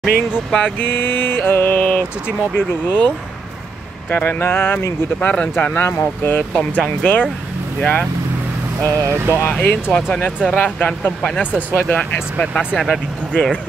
Minggu pagi uh, cuci mobil dulu karena minggu depan rencana mau ke Tom Jungle ya. Uh, doain cuacanya cerah dan tempatnya sesuai dengan ekspektasi yang ada di Google.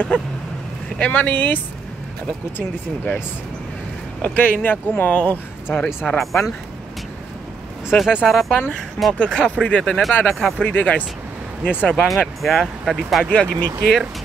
eh manis, ada kucing di sini guys. Oke, ini aku mau cari sarapan. Selesai sarapan mau ke Car Free. Ternyata ada Car Free guys. Nyesel banget ya. Tadi pagi lagi mikir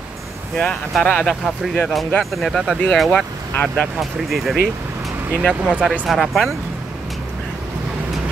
ya antara ada car free day atau enggak ternyata tadi lewat ada car free day jadi ini aku mau cari sarapan.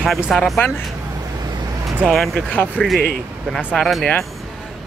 Habis sarapan jalan ke car free day penasaran ya?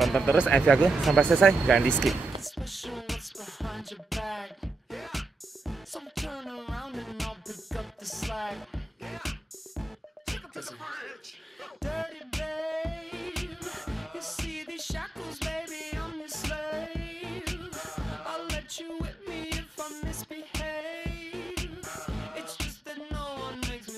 Tonton terus FV aku sampai selesai jangan di skip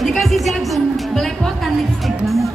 dikasih jagung belepotan lipstick banget.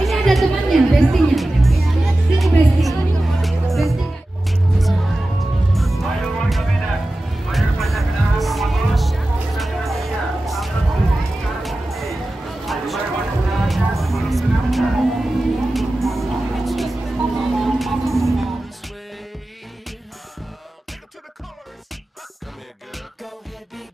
Ini ada temannya bestinya. Sini besti besti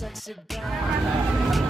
sexy guy.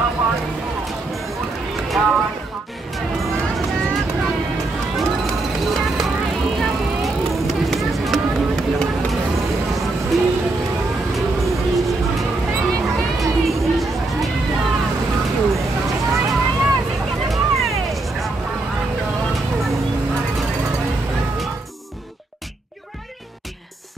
Bye-bye. Bye-bye.